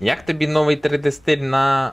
Як тобі новий 3D-стиль на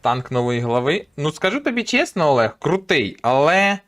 танк нової глави? Ну, скажу тобі чесно, Олег, крутий, але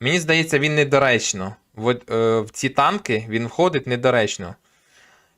мені здається, він недоречно. В, е, в ці танки він входить недоречно.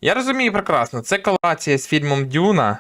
Я розумію прекрасно, це колація з фільмом Дюна,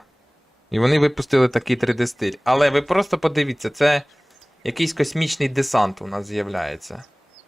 і вони випустили такий 3D-стиль. Але ви просто подивіться, це якийсь космічний десант у нас з'являється.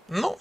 Ну.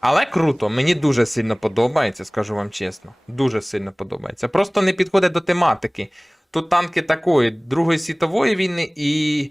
Але круто, мені дуже сильно подобається, скажу вам чесно. Дуже сильно подобається. Просто не підходить до тематики. Тут танки такої Другої світової війни і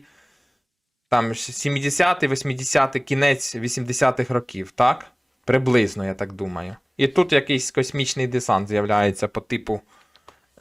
там 70-ті, 80-ті, кінець 80-х років, так? Приблизно, я так думаю. І тут якийсь космічний десант з'являється по типу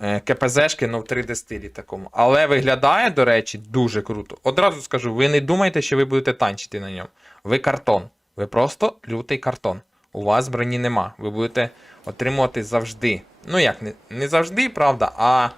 е, КПЗшки, ну в 3D стилі такому. Але виглядає, до речі, дуже круто. Одразу скажу, ви не думайте, що ви будете танчити на ньому. Ви картон. Ви просто лютий картон. У вас броні нема. Ви будете отримувати завжди. Ну як, не, не завжди, правда, а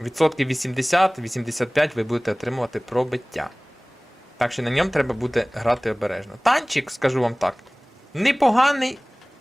відсотків 80-85 ви будете отримувати пробиття. Так що на ньому треба буде грати обережно. Танчик, скажу вам так, непоганий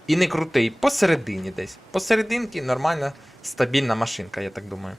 і не крутий. Посередині десь. Посерединки нормальна, стабільна машинка, я так думаю.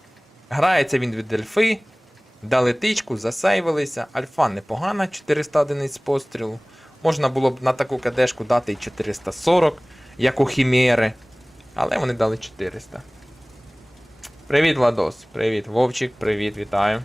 Грається він від ельфи, дали тичку, засейвилися. Альфа непогана, 400 одиниць пострілу. Можна було б на таку кадешку дати і 440, як у Хімєри. Але вони дали 400. Привіт, Владос. Привіт, Вовчик, привіт, вітаю.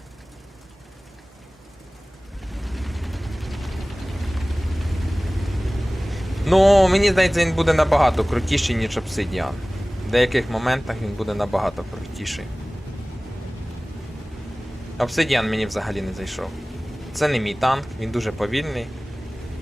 Ну, мені здається, він буде набагато крутіший, ніж Obsidian. В деяких моментах він буде набагато крутіший. Obsidian мені взагалі не зайшов. Це не мій танк, він дуже повільний.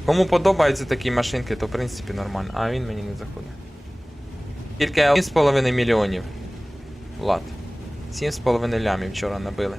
Кому подобаються такі машинки, то в принципі нормально. А він мені не заходить. Тільки 7,5 мільйонів. Влад. 7,5 лямів вчора набили.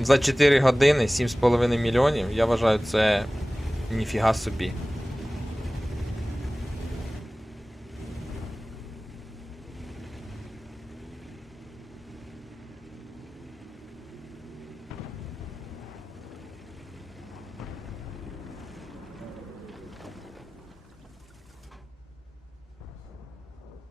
За 4 години 7,5 мільйонів, я вважаю, це ніфіга собі.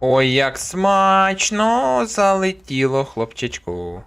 Ой, як смачно залетіло хлопчичку.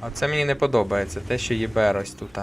А це мені не подобається, те, що ЄБР ось тут.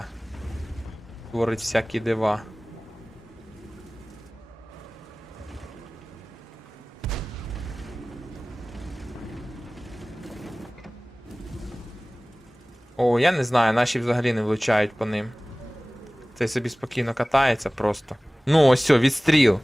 Творить всякі дива. О, я не знаю, наші взагалі не влучають по ним. Цей собі спокійно катається просто. Ну, ось, все, відстріл.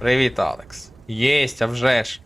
Привіт, Алекс. Єсть, а вже ж.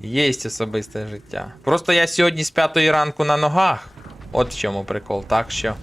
Єсть особисте життя. Просто я сьогодні з п'ятої ранку на ногах. От в чому прикол, так що.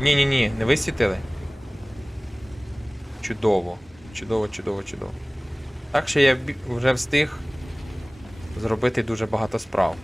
Ні-ні-ні, не висвітили. Чудово. Чудово, чудово, чудово. Так що я вже встиг зробити дуже багато справ.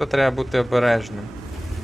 То треба бути обережним.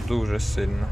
Дуже сильно.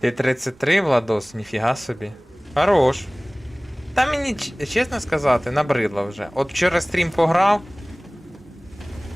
Ти 33, Владос, ніфіга собі. Хорош. Та мені, чесно сказати, набридло вже. От вчора стрім пограв.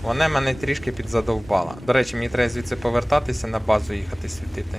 Вона мене трішки підзадовбала. До речі, мені треба звідси повертатися на базу їхати світити.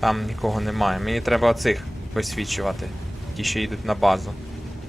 Там нікого немає. Мені треба оцих висвічувати. Ті, що йдуть на базу.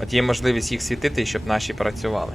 От є можливість їх світити, щоб наші працювали.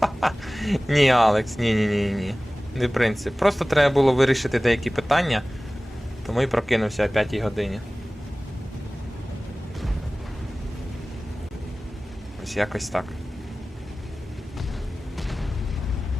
Ні, Алекс, ні, ні, ні, ні. Не принцип. Просто треба було вирішити деякі питання. Тому і прокинувся о 5 годині. Ось якось так.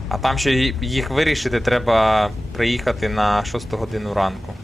А там ще їх вирішити треба приїхати на 6 годину ранку.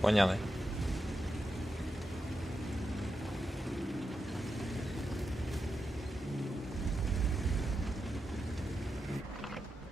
Поняли?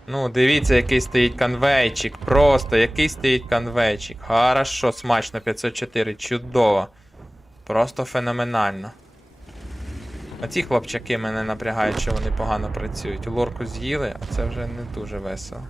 Ну, дивіться, який стоїть конвейчик. Просто який стоїть конвейчик. Хорошо, смачно, 504, чудово. Просто феноменально. Оці хлопчаки мене напрягають, що вони погано працюють. Лорку з'їли, а це вже не дуже весело.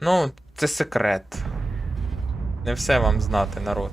Ну, це секрет. Не все вам знати, народ.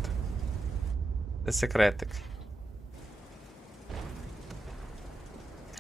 Це секретик.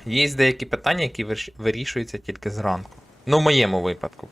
Є деякі питання, які вирішуються тільки зранку. Ну, в моєму випадку.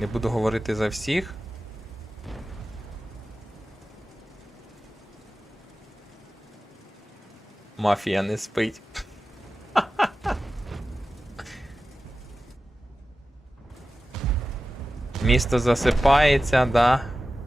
Не буду говорити за всіх. Мафія не спить. Місто засипається, да.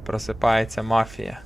Просипається мафія.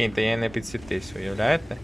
Прикиньте, я не підсвітився, уявляєте?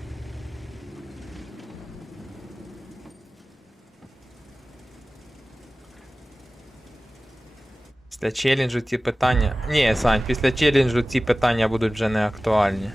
Після челенджу ці питання. Ні, Сань, після челенджу ці питання будуть вже не актуальні.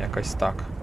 Якось так.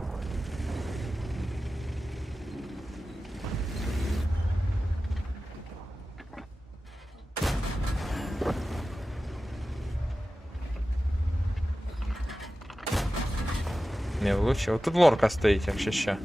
Влучив. Тут лорка стоїть, якщо ща.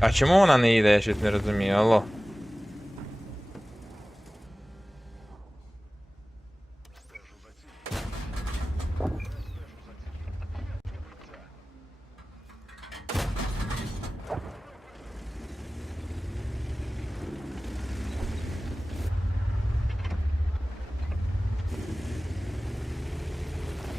А чому вона не їде, я щось не розумію, алло.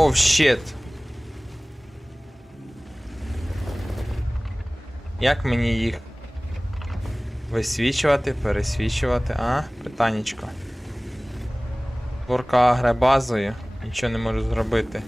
Оу, shit. Як мені їх висвічувати, пересвічувати, а? Питаннячко. Лорка агре базою, нічого не можу зробити.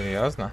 Серйозно?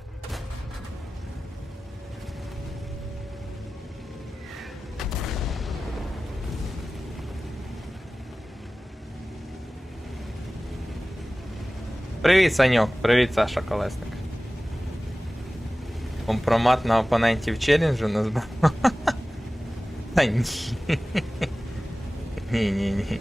Привіт, Саньок. Привіт, Саша Колесник. Компромат на опонентів челенджу назбав. Та ні. Ні, ні, ні.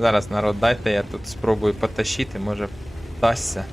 Зараз народ дайте, я тут спробую потащити, може вдасться.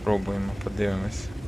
Спробуємо, подивимось.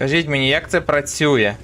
Скажіть мені, як це працює?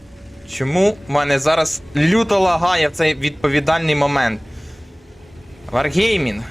Чому в мене зараз люто лагає в цей відповідальний момент? Варгеймін.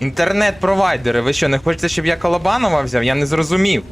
Інтернет-провайдери, ви що, не хочете, щоб я Колобанова взяв? Я не зрозумів.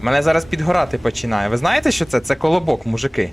Мене зараз підгорати починає. Ви знаєте, що це? Це колобок, мужики.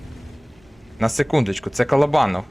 На секундочку, це Колобанов.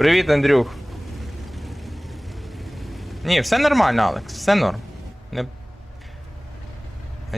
Привіт, Андрюх. Ні, все нормально, Алекс, все норм. Не...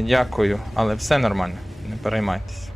Дякую, але все нормально. Не переймайтесь.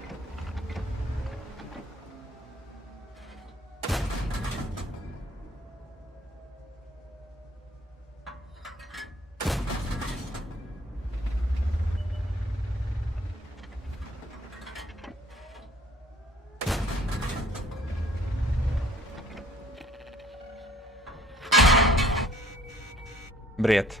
Бред.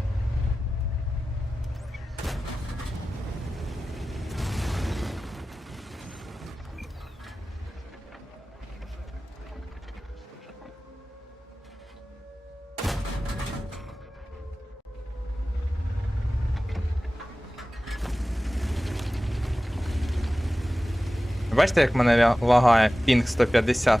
Бачите, як мене лагає пінг 150?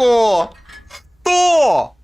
Татко? Хто?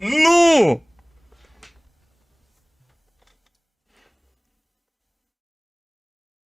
Ну.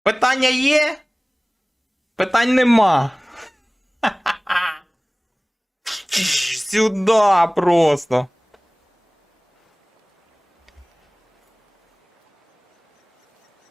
Питання є? Питань нема. Сюда просто.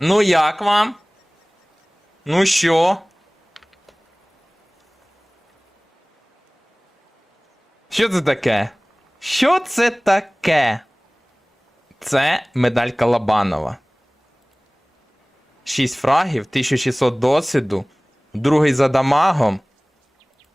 Ну як вам? Ну що? Що це таке? Що це таке? Це медаль Калабанова. 6 фрагів, 1600 досвіду. Другий за дамагом.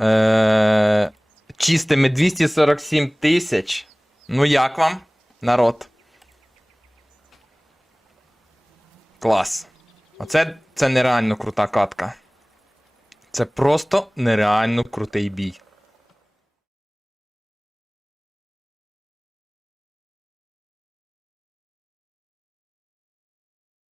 Е- чистими 247 тисяч. Ну як вам, народ? Клас. Оце це нереально крута катка. Це просто нереально крутий бій.